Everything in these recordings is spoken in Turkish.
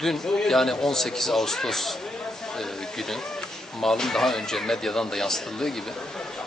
dün yani 18 Ağustos e, günü malum daha önce medyadan da yansıtıldığı gibi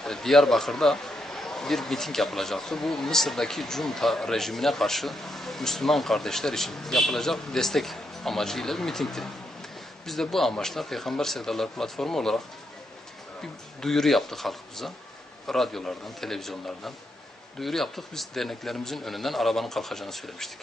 e, Diyarbakır'da bir miting yapılacaktı. Bu Mısır'daki junta rejimine karşı Müslüman kardeşler için yapılacak destek amacıyla bir mitingdi. Biz de bu amaçla Peygamber Sevdalar Platformu olarak bir duyuru yaptık halkımıza. Radyolardan, televizyonlardan duyuru yaptık. Biz derneklerimizin önünden arabanın kalkacağını söylemiştik.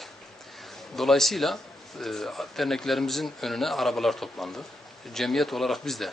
Dolayısıyla derneklerimizin önüne arabalar toplandı. Cemiyet olarak biz de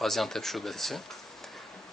Gaziantep Şubesi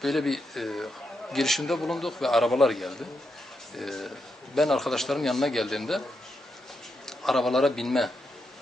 böyle bir e, girişimde bulunduk ve arabalar geldi. E, ben arkadaşların yanına geldiğimde arabalara binme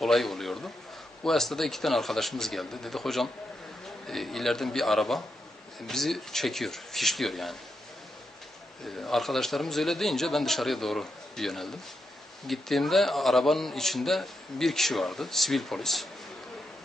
olayı oluyordu. Bu esnada iki tane arkadaşımız geldi. Dedi hocam e, ileriden bir araba bizi çekiyor, fişliyor yani. E, arkadaşlarımız öyle deyince ben dışarıya doğru yöneldim. Gittiğimde arabanın içinde bir kişi vardı, sivil polis.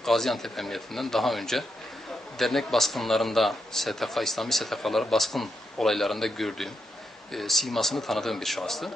Gaziantep Emniyetinden daha önce dernek baskınlarında, STK, İslami STK'ları baskın olaylarında gördüğüm, e, simasını tanıdığım bir şahıstı.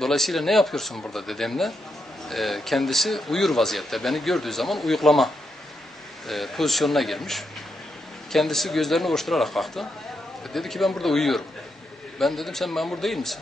Dolayısıyla ne yapıyorsun burada dediğimde e, kendisi uyur vaziyette. Beni gördüğü zaman uyuklama e, pozisyonuna girmiş. Kendisi gözlerini ovuşturarak kalktı. Dedi ki ben burada uyuyorum. Ben dedim sen memur değil misin?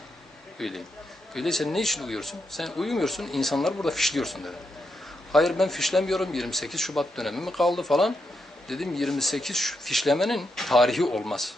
Öyleyim. Öyleyse ne için uyuyorsun? Sen uyumuyorsun, insanlar burada fişliyorsun dedi. Hayır ben fişlemiyorum, 28 Şubat dönemi mi kaldı falan. Dedim 28 Ş- fişlemenin tarihi olmaz.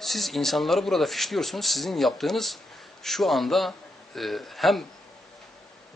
Siz insanları burada fişliyorsunuz. Sizin yaptığınız şu anda e, hem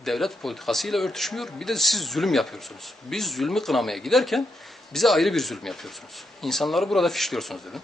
devlet politikasıyla örtüşmüyor bir de siz zulüm yapıyorsunuz. Biz zulmü kınamaya giderken bize ayrı bir zulüm yapıyorsunuz. İnsanları burada fişliyorsunuz dedim.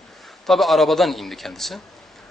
Tabi arabadan indi kendisi.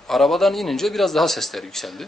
Arabadan inince biraz daha sesler yükseldi.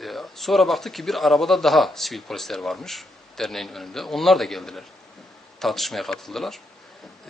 Ee, sonra baktık ki bir arabada daha sivil polisler varmış derneğin önünde. Onlar da geldiler. Tartışmaya katıldılar.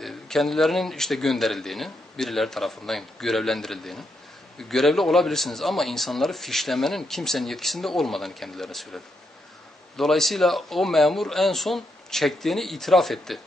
Ee, kendilerinin işte gönderildiğini, birileri tarafından görevlendirildiğini, görevli olabilirsiniz ama insanları fişlemenin kimsenin yetkisinde olmadan kendilerine söyledi. Dolayısıyla o memur en son çektiğini itiraf etti.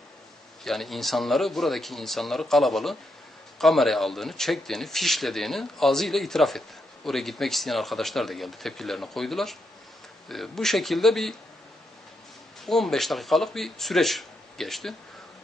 Yani insanları, buradaki insanları kalabalığı kameraya aldığını, çektiğini, fişlediğini ağzıyla itiraf etti. Oraya gitmek isteyen arkadaşlar da geldi, tepkilerini koydular. Ee, bu şekilde bir 15 dakikalık bir süreç geçti.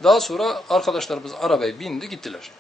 Daha sonra arkadaşlarımız arabaya bindi gittiler.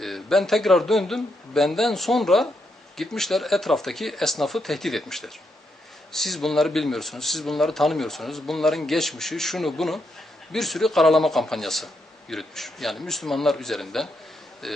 Ee, ben tekrar döndüm. Benden sonra gitmişler etraftaki esnafı tehdit etmişler. Siz bunları bilmiyorsunuz, siz bunları tanımıyorsunuz. Bunların geçmişi, şunu bunu bir sürü karalama kampanyası yürütmüş. Yani Müslümanlar üzerinden e,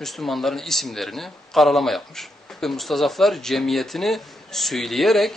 Müslümanların isimlerini karalama yapmış. Mustazaflar cemiyetini söyleyerek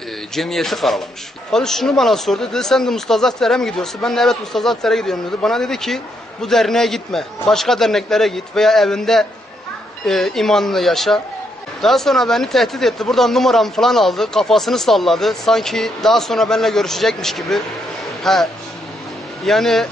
e, cemiyeti karalamış. Polis şunu bana sordu. Dedi sen de Mustazaf Ter'e mi gidiyorsun? Ben de evet Mustazaf Ter'e gidiyorum dedi. Bana dedi ki bu derneğe gitme. Başka derneklere git veya evinde e, imanını yaşa. Daha sonra beni tehdit etti. Buradan numaramı falan aldı. Kafasını salladı. Sanki daha sonra benimle görüşecekmiş gibi. He. Yani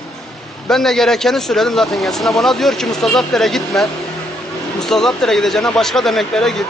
ben de gerekeni söyledim zaten kendisine. Bana diyor ki Mustazaf Ter'e gitme. Mustazaf Ter'e gideceğine başka derneklere git.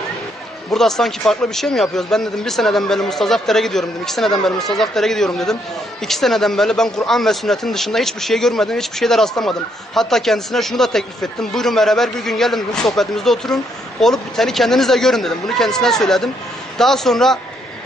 Burada sanki farklı bir şey mi yapıyoruz? Ben dedim bir seneden beri Mustazafter'e gidiyorum dedim. İki seneden beri Mustazafter'e gidiyorum dedim. İki seneden beri ben Kur'an ve sünnetin dışında hiçbir şey görmedim, hiçbir şeyde rastlamadım. Hatta kendisine şunu da teklif ettim. Buyurun beraber bir gün gelin dedim sohbetimizde oturun. Olup biteni kendiniz de görün dedim. Bunu kendisine söyledim. Daha sonra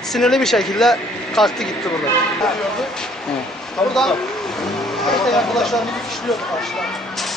sinirli bir şekilde kalktı gitti burada. Burada arkadaşlarımızı fişliyordu karşıdan.